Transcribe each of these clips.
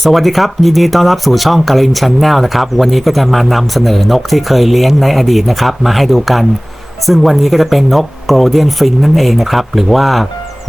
สวัสดีครับ ยินดีต้อนรับสู่ช่องกาลินชันแนลนะครับ วันนี้ก็จะมานำเสนอนกที่เคยเลี้ยงในอดีตนะครับ มาให้ดูกัน ซึ่งวันนี้ก็จะเป็นนกโกลเด้นฟินนั่นเองนะครับ หรือว่า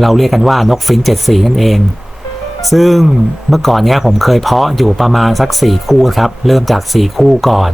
เราเรียกกันว่านกฟินเจ็ดสีนั่นเอง ซึ่งเมื่อก่อนเนี้ยผมเคยเพาะอยู่ประมาณสัก 4 คู่ครับ เริ่มจาก 4 คู่ก่อน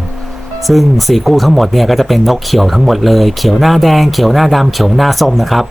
ซึ่ง 4 คู่ทั้งหมดเนี่ยก็จะเป็นนกเขียวทั้งหมดเลย เขียวหน้าแดง เขียวหน้าดำเขียวหน้าส้มนะครับ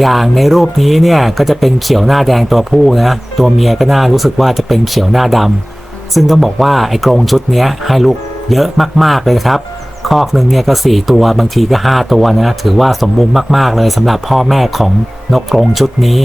อย่างในรูปนี้เนี่ยก็จะเป็นเขียวหน้าแดงตัวผู้นะตัวเมียก็น่ารู้สึกว่าจะเป็นเขียวหน้าดำซึ่งต้องบอกว่าไอ้กรงชุดนี้ให้ลูกเยอะมากๆเลยครับ คอกหนึ่งเนี่ยก็ 4 ตัวบางทีก็ 5 ตัวนะถือว่าสมบูรณ์มากๆเลยสำหรับพ่อแม่ของนกกรงชุดนี้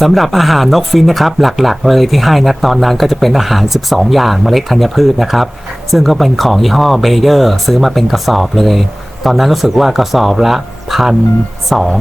สำหรับอาหารนกฟินนะครับหลักๆ เลยที่ให้นะตอนนั้นก็จะเป็นอาหาร 12 อย่างเมล็ดธัญพืชนะครับ ซึ่งก็เป็นของยี่ห้อเบเยอร์ซื้อมาเป็นกระสอบเลย ตอนนั้นรู้สึกว่ากระสอบละพันสอง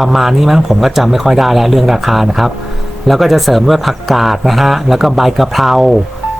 ประมาณนี้มั้งผมก็จำไม่ค่อยได้แล้วเรื่องราคานะครับ แล้วก็จะเสริมด้วยผักกาดนะฮะแล้วก็ใบกะเพรา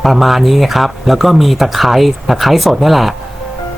ประมาณนี้นะครับ แล้วก็มีตะไคร้ตะไคร้สดนี่แหละ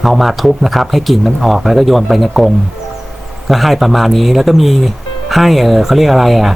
เอามาทุบนะครับ ให้กลิ่นมันออกแล้วก็โยนไปในกรงก็ให้ประมาณนี้แล้วก็มีให้เออเขาเรียกอะไรอะ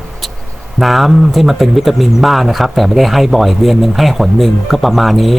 น้ำที่มันเป็นวิตามินบ้างนะครับ แต่ไม่ได้ให้บ่อยเดือนหนึ่งให้หนหนึ่งก็ประมาณนี้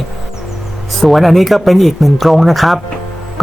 ส่วนอันนี้ก็เป็นอีกหนึ่งกรงนะครับ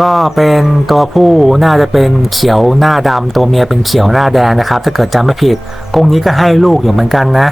ก็เป็นตัวผู้น่าจะเป็นเขียวหน้าดำตัวเมียเป็นเขียวหน้าแดงนะครับ ถ้าเกิดจำไม่ผิดกรงนี้ก็ให้ลูกอยู่เหมือนกันนะ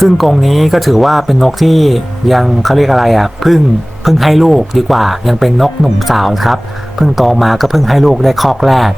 ซึ่งกรงนี้ก็ถือว่าเป็นนกที่ยังเขาเรียกอะไรอะพึ่งพึ่งให้ลูกดีกว่า ยังเป็นนกหนุ่มสาวครับพิ่งโตมาก็พิ่งให้ลูกได้คอกแรก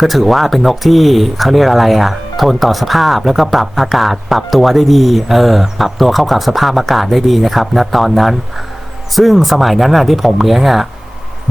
ก็ถือว่าเป็นนกที่เขาเรียกอะไรอะ ทนต่อสภาพแล้วก็ปรับอากาศปรับตัวได้ดีเออปรับตัวเข้ากับสภาพอากาศได้ดีนะครับณตอนนั้น ซึ่งสมัยนั้นน่ะที่ผมเลี้ยงอะ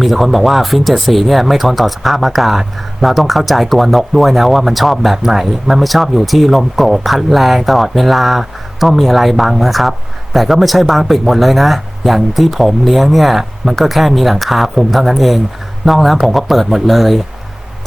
มีแต่คนบอกว่าฟินเจ็ดสีเนี่ยไม่ทนต่อสภาพอากาศ เราต้องเข้าใจตัวนกด้วยนะว่ามันชอบแบบไหน มันไม่ชอบอยู่ที่ลมโกรกพัดแรงตลอดเวลา ต้องมีอะไรบังนะครับ แต่ก็ไม่ใช่บังปิดหมดเลยนะ อย่างที่ผมเลี้ยงเนี่ยมันก็แค่มีหลังคาคลุมเท่านั้นเอง นอกนั้นผมก็เปิดหมดเลย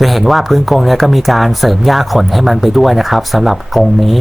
จะเห็นว่าพื้นกรงเนี่ยก็มีการเสริมหญ้าขนให้มันไปด้วยนะครับสำหรับกรงนี้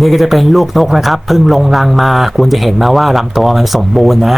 นี่ก็จะเป็นลูกนกนะครับเพิ่งลงรังมาคุณจะเห็นมาว่าลำตัวมันสมบูรณ์นะ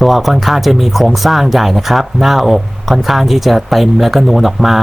ตัวค่อนข้างจะมีโครงสร้างใหญ่นะครับ หน้าอกค่อนข้างที่จะเต็มแล้วก็นูนออกมา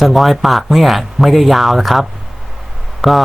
จะงอยปากเนี่ยไม่ได้ยาวนะครับ ก็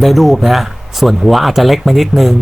ได้รูปนะ ส่วนหัวอาจจะเล็กไปนิดนึง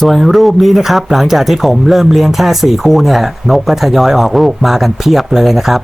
ส่วนรูปนี้นะครับ หลังจากที่ผมเริ่มเลี้ยงแค่ 4 คู่เนี่ยนกก็ทยอยออกลูกมากันเพียบเลยนะครับ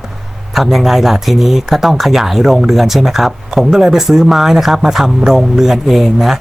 ทำยังไงล่ะทีนี้ก็ต้องขยายโรงเรือนใช่ไหมครับ ผมก็เลยไปซื้อไม้นะครับ มาทำโรงเรือนเองนะ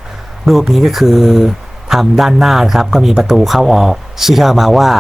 รูปนี้ก็คือ ทำด้านหน้านครับ ก็มีประตูเข้าออก เชื่อมาว่า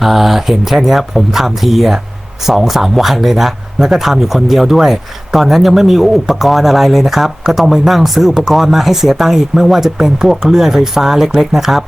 เเห็นแค่นี้ผมทำทีอะสองสามวันเลยนะ แล้วก็ทำอยู่คนเดียวด้วย ตอนนั้นยังไม่มีอุปกรณ์อะไรเลยนะครับ ก็ต้องไปนั่งซื้ออุปกรณ์มาให้เสียตังค์อีก ไม่ว่าจะเป็นพวกเลื่อยไฟฟ้าเล็กๆนะครับ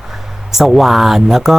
สว่านแล้วก็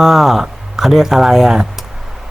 เขาเรียกอะไรอะ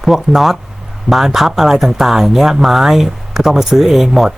พวกน็อตบานพับอะไรต่างๆอย่างเงี้ยไม้ก็ต้องไปซื้อเองหมด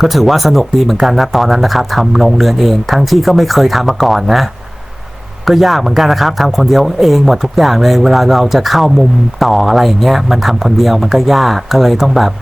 ก็ถือว่าสนุกดีเหมือนกันนะตอนนั้นนะครับทำโรงเรือนเอง ทั้งที่ก็ไม่เคยทำมาก่อนนะ ก็ยากเหมือนกันนะครับทำคนเดียวเองหมดทุกอย่างเลย เวลาเราจะเข้ามุมต่ออะไรอย่างเงี้ยมันทำคนเดียวมันก็ยากก็เลยต้องแบบ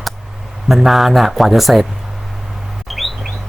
มันนานอะกว่าจะเสร็จ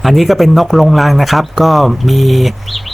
อันนี้ก็เป็นนกลงรังนะครับ ก็มี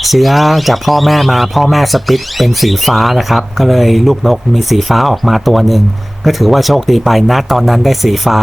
เชื้อจากพ่อแม่มาพ่อแม่สปิตเป็นสีฟ้านะครับ ก็เลยลูกนกมีสีฟ้าออกมาตัวหนึ่งก็ถือว่าโชคดีไปนะตอนนั้นได้สีฟ้า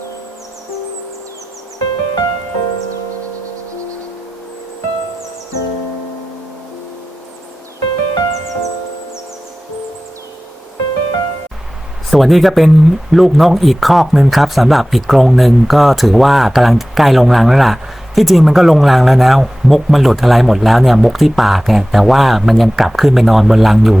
ส่วนนี้ก็เป็นลูกนกอีกคอกหนึ่งครับสำหรับอีกกรงหนึ่งก็ถือว่ากำลังใกล้ลงรังแล้วล่ะ ที่จริงมันก็ลงรังแล้วนะมุกมันหลุดอะไรหมดแล้วเนี่ยมุกที่ปากเนี่ยแต่ว่ามันยังกลับขึ้นไปนอนบนรังอยู่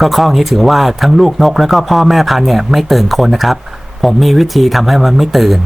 ก็ข้อนี้ถือว่าทั้งลูกนกแล้วก็พ่อแม่พันธุ์เนี่ยไม่ตื่นคนนะครับ ผมมีวิธีทำให้มันไม่ตื่น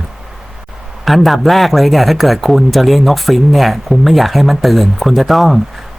อันดับแรกเลยเนี่ยถ้าเกิดคุณจะเลี้ยงนกฟินเนี่ยคุณไม่อยากให้มันตื่น คุณจะต้อง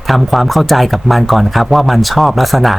ทำความเข้าใจกับมันก่อนครับ ว่ามันชอบลักษณะ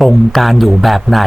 กรงการอยู่แบบไหน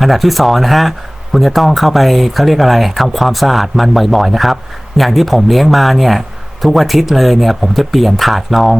อันดับที่สองนะฮะคุณจะต้องเข้าไปเขาเรียกอะไรทำความสะอาดมันบ่อยๆนะครับ อย่างที่ผมเลี้ยงมาเนี่ยทุกอาทิตย์เลยเนี่ยผมจะเปลี่ยนถาดรอง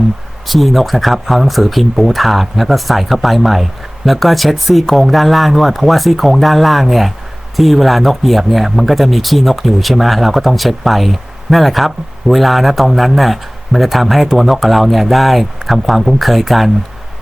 ขี้นกนะครับเอาหนังสือพิมพ์ปูถาดแล้วก็ใส่เข้าไปใหม่ แล้วก็เช็ดซี่โครงด้านล่างด้วยเพราะว่าซี่โครงด้านล่างเนี่ยที่เวลานกเหยียบเนี่ยมันก็จะมีขี้นกอยู่ใช่ไหมเราก็ต้องเช็ดไปนั่นแหละครับ เวลานะตรงนั้นน่ะมันจะทำให้ตัวนกกับเราเนี่ยได้ทำความคุ้นเคยกัน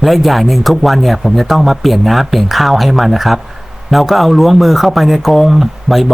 และอย่างหนึ่งทุกวันเนี่ยผมจะต้องมาเปลี่ยนน้ำเปลี่ยนข้าวให้มันนะครับ เราก็เอาล้วงมือเข้าไปในกรง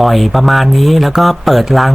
บ่อยๆ ประมาณนี้แล้วก็เปิดรัง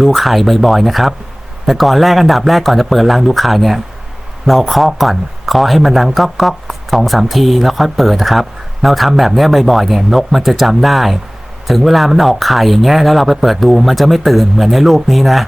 ดูไข่บ่อยๆนะครับ แต่ก่อนแรกอันดับแรกก่อนจะเปิดรังดูไข่เนี่ย เราเคาะก่อนเคาะให้มันดังก๊อกก๊อกสองสามทีแล้วค่อยเปิดนะครับ เราทำแบบนี้บ่อยๆเนี่ยนกมันจะจำได้ ถึงเวลามันออกไข่อย่างเงี้ยแล้วเราไปเปิดดูมันจะไม่ตื่นเหมือนในรูปนี้นะ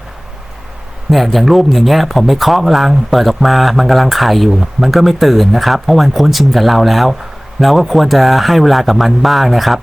เนี่ยอย่างรูปอย่างเงี้ยผมไปเคาะรังเปิดออกมา มันกำลังไข่อยู่ มันก็ไม่ตื่นนะครับ เพราะมันคุ้นชินกับเราแล้ว เราก็ควรจะให้เวลากับมันบ้างนะครับ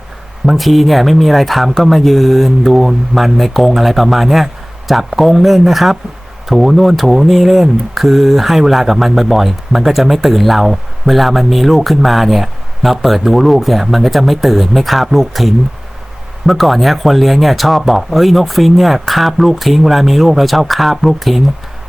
บางทีเนี่ยไม่มีอะไรทำก็มายืนดูมันในกรงอะไรประมาณเนี้ยจับกรงเล่นนะครับ ถูนู่นถูนี่เล่น คือให้เวลากับมันบ่อยๆ มันก็จะไม่ตื่นเรา เวลามันมีลูกขึ้นมาเนี่ย เราเปิดดูลูกเนี่ยมันก็จะไม่ตื่นไม่คาบลูกทิ้ง เมื่อก่อนเนี้ยคนเลี้ยงเนี่ยชอบบอกเอ้ยนกฟินเนี่ยคาบลูกทิ้งเวลามีลูกแล้วชอบคาบลูกทิ้ง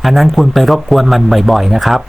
อันนั้นคุณไปรบกวนมันบ่อยๆนะครับ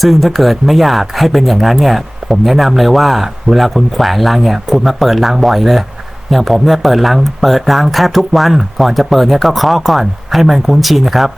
ซึ่งถ้าเกิดไม่อยากให้เป็นอย่างนั้นเนี่ยผมแนะนำเลยว่าเวลาคุณแขวนรังเนี่ยคุณมาเปิดรังบ่อยเลย อย่างผมเนี่ยเปิดรังเปิดรังแทบทุกวัน ก่อนจะเปิดเนี่ยก็เคาะก่อนให้มันคุ้นชินนะครับ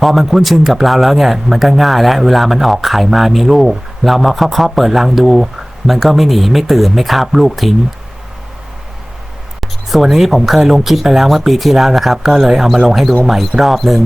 พอมันคุ้นชินกับเราแล้วเนี่ยมันก็ง่ายแล้วเวลามันออกไข่มามีลูก เรามาเคาะๆเปิดรังดู มันก็ไม่หนีไม่ตื่นไม่คาบลูกทิ้ง ส่วนนี้ผมเคยลงคลิปไปแล้วเมื่อปีที่แล้วนะครับ ก็เลยเอามาลงให้ดูใหม่อีกรอบหนึ่ง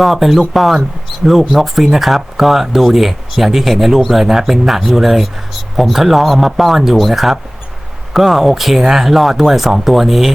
ก็เป็นลูกป้อนลูกนกฟินนะครับ ก็ดูดิอย่างที่เห็นในรูปเลยนะ เป็นหนังอยู่เลย ผมทดลองเอามาป้อนอยู่นะครับ ก็โอเคนะ รอดด้วย 2 ตัวนี้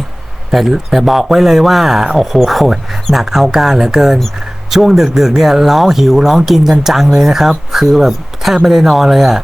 แต่แต่บอกไว้เลยว่า โอ้โหหนักเอาการเหลือเกิน ช่วงดึกๆเนี่ยร้องหิวร้องกินกันจังเลยนะครับ คือแบบแทบไม่ได้นอนเลยอะ่ะ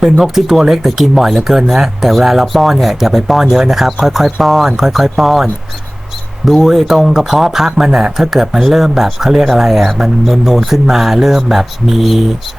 เป็นนกที่ตัวเล็กแต่กินบ่อยเหลือเกินนะ แต่เวลาเราป้อนเนี่ยอย่าไปป้อนเยอะนะครับ ค่อยๆป้อน ค่อย ๆ ป้อน ดูไอ้ตรงกระเพาะพักมันอะ่ะถ้าเกิดมันเริ่มแบบเขาเรียกอะไรอะ่ะมันนูนๆขึ้นมาเริ่มแบบมี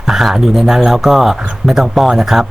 อาหารอยู่ในนั้น แล้วก็ไม่ต้องป้อนนะครับ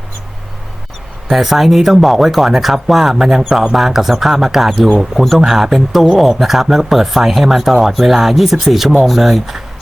แต่ไซส์นี้ต้องบอกไว้ก่อนนะครับ ว่ามันยังเปราะบางกับสภาพอากาศอยู่ คุณต้องหาเป็นตู้อบนะครับ แล้วก็เปิดไฟให้มันตลอดเวลา 24 ชั่วโมงเลย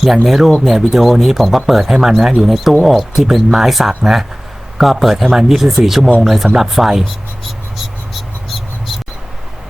อย่างในรูปเนี่ยวิดีโอนี้ผมก็เปิดให้มันนะอยู่ในตู้อบที่เป็นไม้สักนะ ก็เปิดให้มัน 24 ชั่วโมงเลยสำหรับไฟ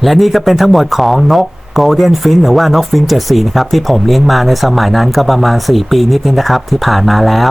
และนี่ก็เป็นทั้งหมดของนก Golden Fin หรือว่านกฟินเจ็ดสีนะครับที่ผมเลี้ยงมาในสมัยนั้นก็ประมาณ 4 ปีนิดๆนะครับที่ผ่านมาแล้ว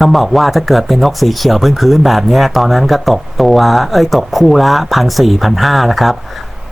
ต้องบอกว่าถ้าเกิดเป็นนกสีเขียวพื้นๆแบบนี้ตอนนั้นก็ตกตัวเอ้ยตกคู่ละพันสี่พันห้านะครับ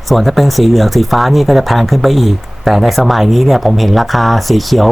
ส่วนถ้าเป็นสีเหลืองสีฟ้านี่ก็จะแพงขึ้นไปอีก แต่ในสมัยนี้เนี่ยผมเห็นราคาสีเขียว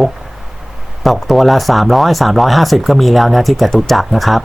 ตกตัวละ300 350 ก็มีแล้วนะที่จตุจักรนะครับ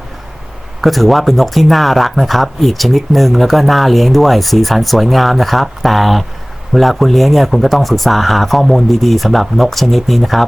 ก็ถือว่าเป็นนกที่น่ารักนะครับ อีกชนิดหนึ่งแล้วก็น่าเลี้ยงด้วยสีสันสวยงามนะครับ แต่เวลาคุณเลี้ยงเนี่ยคุณก็ต้องศึกษาหาข้อมูลดีๆสำหรับนกชนิดนี้นะครับ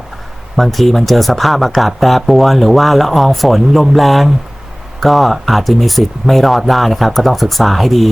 บางทีมันเจอสภาพอากาศแปรปรวน หรือว่าละอองฝนลมแรง ก็อาจจะมีสิทธิ์ไม่รอดได้นะครับ ก็ต้องศึกษาให้ดี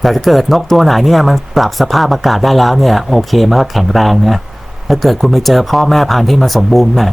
แต่ถ้าเกิดนกตัวไหนเนี่ยมันปรับสภาพอากาศได้แล้วเนี่ยโอเคมันก็แข็งแรงนะถ้าเกิดคุณไปเจอพ่อแม่พันธุ์ที่มันสมบูรณ์เนี่ย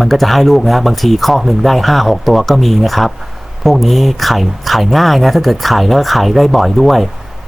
มันก็จะให้ลูกนะบางทีคอกหนึ่งได้ห้าหกตัวก็มีนะครับ พวกนี้ไข่ไข่ง่ายนะถ้าเกิดไข่แล้วไข่ได้บ่อยด้วย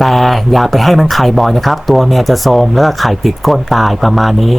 แต่อย่าไปให้มันไข่บ่อยนะครับ ตัวเมียจะโทมแล้วก็ไข่ติดก้นตายประมาณนี้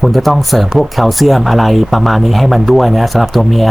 คุณจะต้องเสริมพวกแคลเซียมอะไรประมาณนี้ให้มันด้วยนะสำหรับตัวเมีย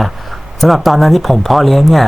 สำหรับตอนนั้นที่ผมเพาะเลี้ยงเนี่ย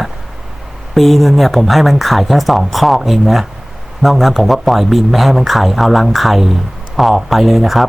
ปีหนึ่งเนี่ยผมให้มันไข่แค่สองคอกเองนะนอกนั้นผมก็ปล่อยบินไม่ให้มันไข่เอารังไข่ออกไปเลยนะครับ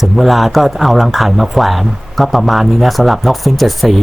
ถึงเวลาก็เอารังไข่มาแขวนก็ประมาณนี้นะสำหรับนกฟินเจ็ดสี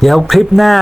เดี๋ยวคลิปหน้า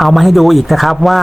เอามาให้ดูอีกนะครับว่า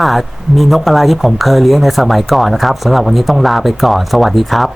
มีนกอะไรที่ผมเคยเลี้ยงในสมัยก่อนนะครับสำหรับวันนี้ต้องลาไปก่อน สวัสดีครับ